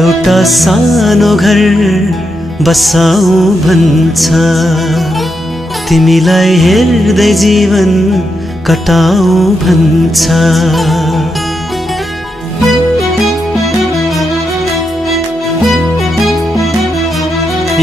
एउटा सानो घर बसाउ भन्छ। तिमीलाई हेर्दै जीवन कटाउ भन्छ।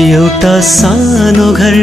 एउटा सानो घर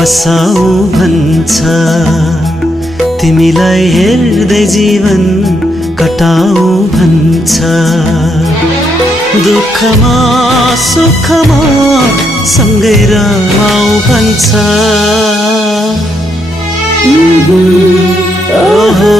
बसाउ भन्छ। तिमीलाई हेर्दै जीवन कटाउ भन्छ। दुःखमा सुखमा सँगै रमाउ भन्छ। ओहो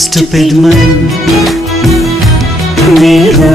स्टुपिड मन मेरो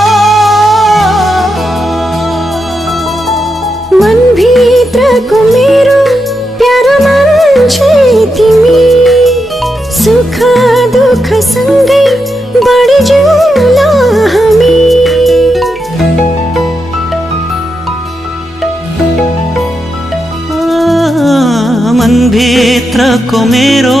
मनभित्रको मेरो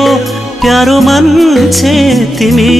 प्यारो मान्छे तिमी।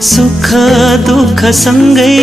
सुख दुःख सँगै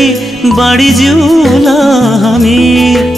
बाढी जिउला हामी।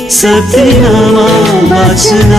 सकिनमा बाँच्न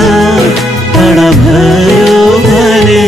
टाढा भयो भने।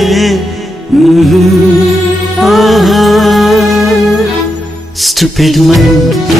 स्टुपिड मन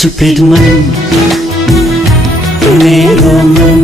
स्टुपिड मन मेरो मन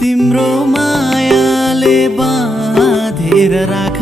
तिम्रो मायाले बाँधेर राख।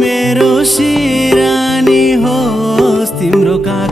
मेरो सिरानी होस् तिम्रो काख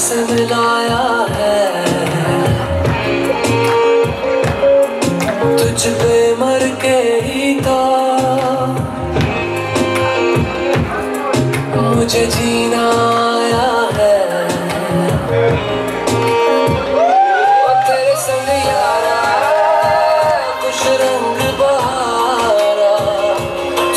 से मिलाया है। तुझ पे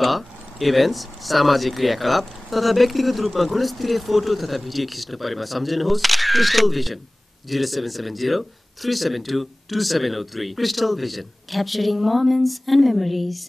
विवाह इभेन्ट्स सामाजिक क्रियाकलाप तथा व्यक्तिगत रूपमा गुणस्तरीय फोटो तथा भिडियो खिच्नु परेमा सम्झनुहोस्। Crystal Vision zero seven seven zero three seven two two seven three. Crystal Vision Capturing moments and memories.